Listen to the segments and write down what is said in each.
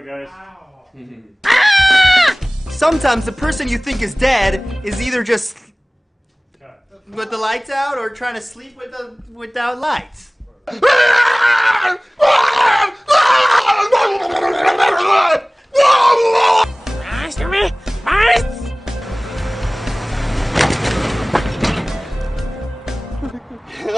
guys. Ah! Sometimes the person you think is dead is either just Cut. with the lights out or trying to sleep with the without lights. oh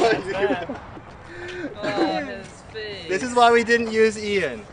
my god. Oh, his face. This is why we didn't use Ian.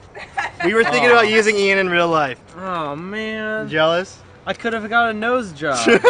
We were thinking about using Ian in real life. Oh man, Jealous? I could have got a nose job.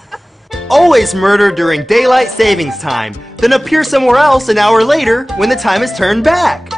Always murder during daylight savings time, then appear somewhere else an hour later when the time is turned back.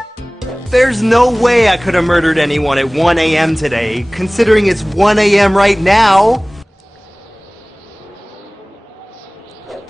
There's no way I could have murdered anyone at 1 a.m. today, considering it's 1 a.m. right now.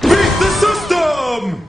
Beat the system!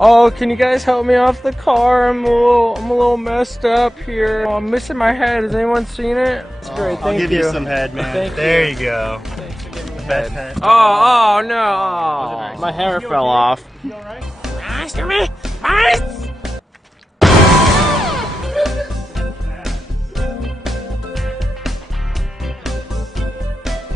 Oh, can you guys help me off the car? I'm a little, I'm a little messed up here. Oh, I'm missing my head. Has anyone seen it? It's great. I'll give you. some head, man. Thank there you. you, go. Thanks for giving me Best head. head. Oh, oh no! My hair fell off. Sorry.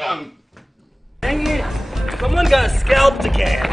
Dang it! Someone got a scalp to can.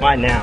Mine now.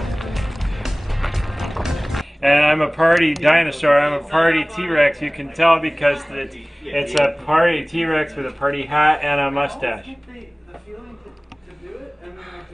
And I'm a party dinosaur. I'm a party T-Rex. You can tell because it's, it's a party T-Rex with a party hat and a mustache.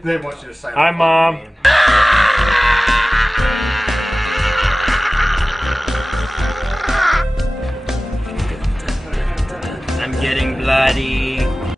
They want you to silence. Hi, Mom. Getting bloody.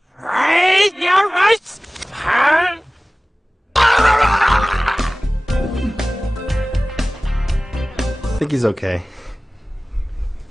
I think he's okay.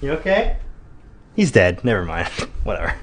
You okay? He's dead. Never mind. Whatever.